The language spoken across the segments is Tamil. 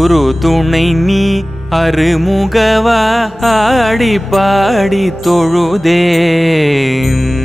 குரு துணை நீ அருமுகவா ஆடி பாடி தொழுதேன்.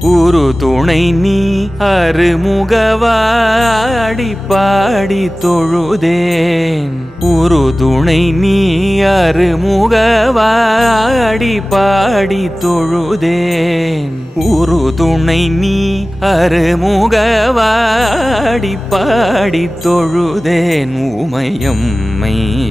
உரு துணை நீ அருமுகவாடி பாடி தொழுதேன். உரு துணை நீ அருமுகவாடி பாடி தொழுதேன். உரு துணை நீ அருமுகவாடி பாடி தொழுதேன். உமையம்மை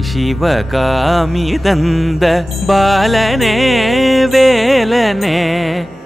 சிவகாமி தந்த பாலனே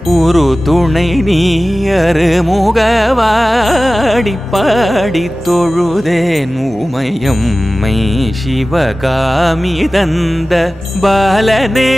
ஒரு துணை நீயரு முகவாடி பாடி தொழுதேன் உமையம்மை சிவகாமி தந்த பாலனே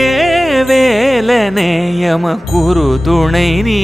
வேலனே யம குரு துணை நீ.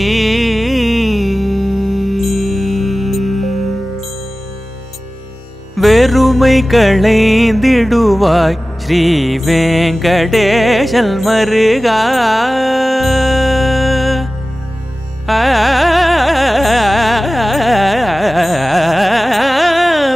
வெறுமை களைந்திடுவாய் ஸ்ரீ வெங்கடேசல் மருகா.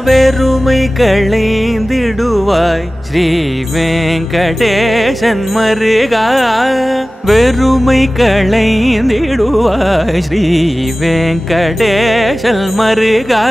வெறுமை களைந்திடுவாய். ஸ்ரீ வெங்கடேசன் மருகா வெறுமை களைந்திடுவாய். ஸ்ரீ வெங்கடேசன் மருகா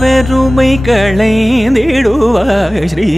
வெறுமை களைந்திடுவாய். ஸ்ரீ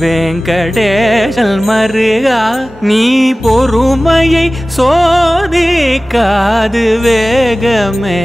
வெங்கடேசன் மருகா நீ பொறுமையை சோதிக்காது வேகமே.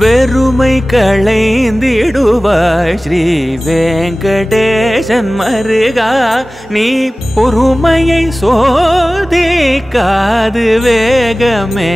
வெறுமை களைந்திடுவாய் ஸ்ரீ வெங்கடேசன் மருகா நீ பொறுமையை சோதிக்காது வேகமே.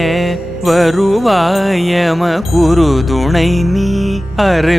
வருவாயம குருதுணை நீ அருமுகவாடி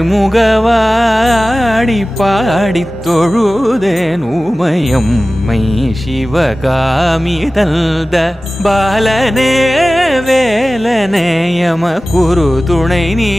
பாடி தொழுதேன் உமையம்மை சிவகாமி தந்த பாலனே வேலனேயம குருதுணை நீ.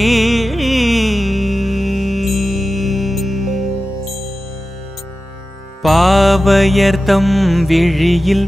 பாவையர்த்தம் விழியில்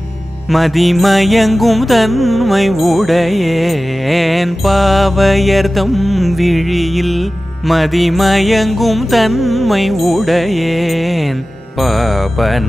மதிமயங்கும் தன்மை உடையேன். பாவையர்த்தம் விழியில் மதிமயங்கும் தன்மை உடையேன். பாபநாசனே.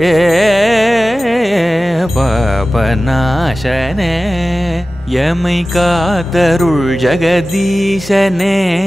ஏ பாபநாசனே. யமை காத்தருள் ஜெகதீசனே.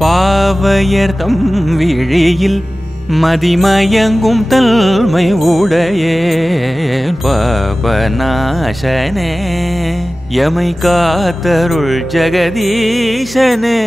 பாவையர்த்தம் விழியில் மதிமயங்கும் தல்மை உடையே பாபநாசனே எமை காத்தருள் ஜெகதீசனே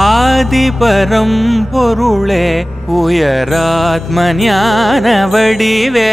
ஆதிபரம் பொருளே உயராத்ம ஞான வடிவே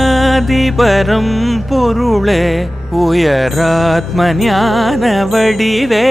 ஆதிபரம் பொருளே உயராத்ம ஞான வடிவே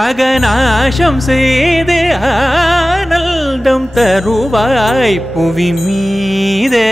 அகநாசம் செய்து ஆனந்தம் தருவாய் புவி மீதே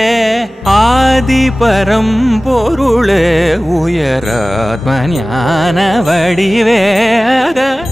ஆதி பரம் பொருளே உயராத்ம ஞான வடிவே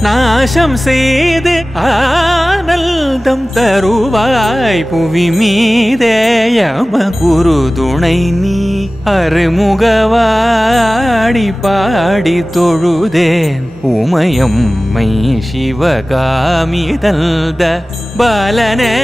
நாசம் செய்து ஆனந்தம் தருவாய் புவி மீதே யம குரு துணை நீ அருமுகவாடி பாடி தொழுதேன். உமையம்மை சிவகாமி தந்த பாலனே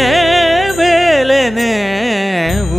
வேலனே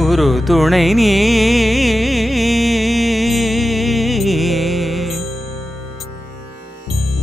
ஒரு துணை நீ.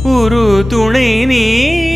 ஒரு துணை நீ.